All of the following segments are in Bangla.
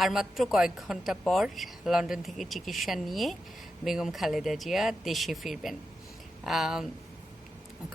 আর মাত্র কয়েক ঘণ্টা পর লন্ডন থেকে চিকিৎসা নিয়ে বেগম খালেদা জিয়া দেশে ফিরবেন।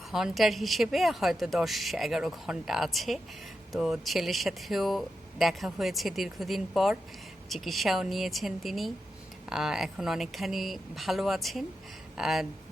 ঘণ্টার হিসেবে হয়তো দশ এগারো ঘণ্টা আছে। তো ছেলের সাথেও দেখা হয়েছে দীর্ঘদিন পর। চিকিৎসাও নিয়েছেন তিনি। এখন অনেকখানি ভালো আছেন।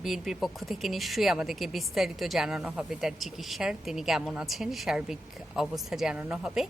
বিএনপির পক্ষ থেকে নিশ্চয়ই আমাদেরকে বিস্তারিত জানানো হবে তার চিকিৎসার, তিনি কেমন আছেন, সার্বিক অবস্থা জানানো হবে।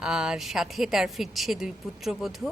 আর সাথে তার ফিরছে দুই পুত্রবধূ,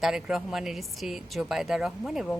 তারেক রহমানের স্ত্রী জোবায়দা রহমান এবং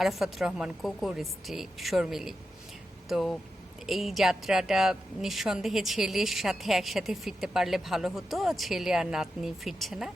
আরাফাত রহমান কোকোর স্ত্রী শর্মিলি। তো এই যাত্রাটা নিঃসন্দেহে ছেলের সাথে একসাথে ফিরতে পারলে ভালো হতো, ছেলে আর নাতনি ফিরছে না।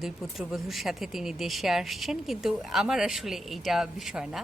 দুই পুত্রবধূর সাথে তিনি দেশে আসছেন কিন্তু আমার আসলে এইটা বিষয় না।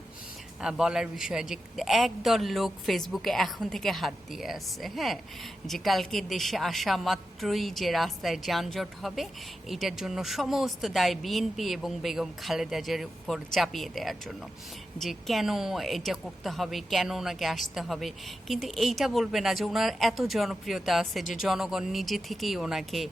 বলার বিষয় যে একদল লোক ফেসবুকে এখন থেকে হাত দিয়ে আছে হ্যাঁ? যে কালকে দেশে আসা মাত্রই যে রাস্তায় যানজট হবে, এটার জন্য সমস্ত দায় বিএনপি এবং বেগম খালেদাজের উপর চাপিয়ে দেওয়ার জন্য। যে কেন এটা করতে হবে, কেন ওনাকে আসতে হবে? কিন্তু এইটা বলবে না যে ওনার এত জনপ্রিয়তা আছে যে জনগণ নিজে থেকেই ওনাকে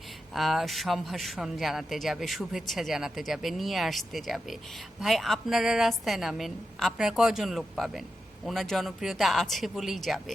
সম্ভাষণ জানাতে যাবে, শুভেচ্ছা জানাতে যাবে, নিয়ে আসতে যাবে। ভাই, আপনারা রাস্তায় নামেন, আপনারা কয়জন লোক পাবেন? ওনার জনপ্রিয়তা আছে বলেই যাবে।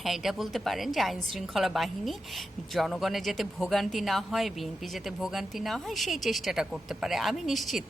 হ্যাঁ এটা বলতে পারেন যে আইন শৃঙ্খলা বাহিনী জনগণের যাতে ভোগান্তি না হয়, বিএনপি যাতে ভোগান্তি না হয়, সেই চেষ্টাটা করতে পারে। আমি নিশ্চিত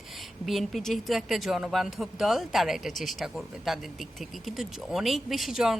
বিএনপি যেহেতু একটা জনবান্ধব দল, তারা এটা চেষ্টা করবে তাদের দিক থেকে। কিন্তু অনেক বেশি জন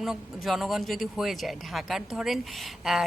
জনগণ যদি হয়ে যায়, ঢাকার ধরেন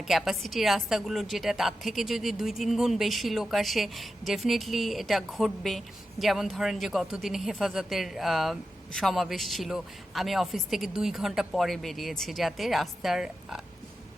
ক্যাপাসিটি রাস্তাগুলোর যেটা, তার থেকে যদি দুই তিন গুণ বেশি লোক আসে ডেফিনেটলি এটা ঘটবে। যেমন ধরেন যে গতদিন হেফাজতের সমাবেশ ছিল। আমি অফিস থেকে দুই ঘণ্টা পরে বেরিয়েছি যাতে রাস্তার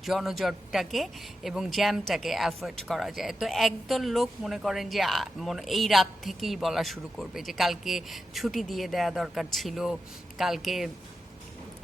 জনজটটাকে এবং জ্যামটাকে অ্যাফোর্ড করা যায়। তো একদল লোক মনে করেন যে মনে, এই রাত থেকেই বলা শুরু করবে যে, কালকে ছুটি দিয়ে দেওয়া দরকার ছিল, কালকে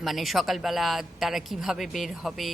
মানে সকালবেলা তারা কীভাবে বের হবে,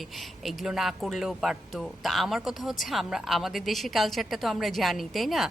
এগুলো না করলেও পারতো। তা আমার কথা হচ্ছে আমরা, আমাদের দেশের কালচারটা তো আমরা জানি, তাই না?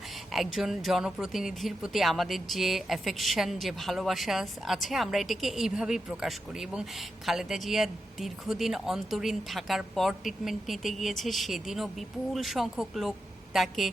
একজন জনপ্রতিনিধির প্রতি আমাদের যে অ্যাফেকশন যে ভালোবাসা আছে, আমরা এটাকে এইভাবেই প্রকাশ করি। এবং খালেদা জিয়া দীর্ঘদিন অন্তরীণ থাকার পর ট্রিটমেন্ট নিতে গিয়েছে, সেদিনও বিপুল সংখ্যক লোক তাকে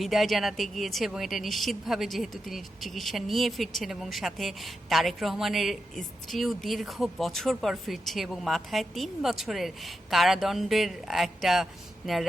বিদায় জানাতে গিয়েছে এবং এটা নিশ্চিতভাবে যেহেতু তিনি চিকিৎসা নিয়ে ফিরছেন এবং সাথে তারেক রহমানের স্ত্রীও দীর্ঘ বছর পর ফিরছে এবং মাথায় তিন বছরের কারাদণ্ডের একটা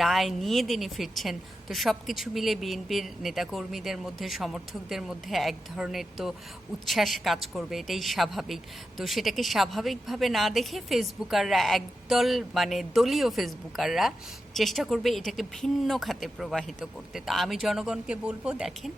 রায় নিয়ে তিনি ফিরছেন। তো সব কিছু মিলে বিএনপির নেতাকর্মীদের মধ্যে, সমর্থকদের মধ্যে এক ধরনের তো উচ্ছ্বাস কাজ করবে, এটাই স্বাভাবিক। তো সেটাকে স্বাভাবিকভাবে না দেখে ফেসবুকাররা, একদল মানে দলীয় ফেসবুকাররা চেষ্টা করবে এটাকে ভিন্ন খাতে প্রবাহিত করতে। তো আমি জনগণকে বলব, দেখেন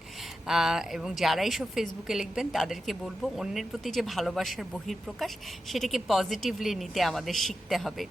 এবং যারা এইসব ফেসবুকে লিখবেন, তাদেরকে বলব, অন্যের প্রতি যে ভালোবাসার বহির্প্রকাশ সেটাকে পজিটিভলি নিতে আমাদের শিখতে হবে।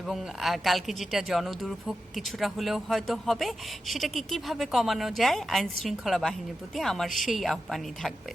এবং কালকে যেটা জনদুর্ভোগ কিছুটা হলেও হয়তো হবে, সেটাকে কীভাবে কমানো যায়, আইনশৃঙ্খলা বাহিনীর প্রতি আমার সেই আহ্বানই থাকবে।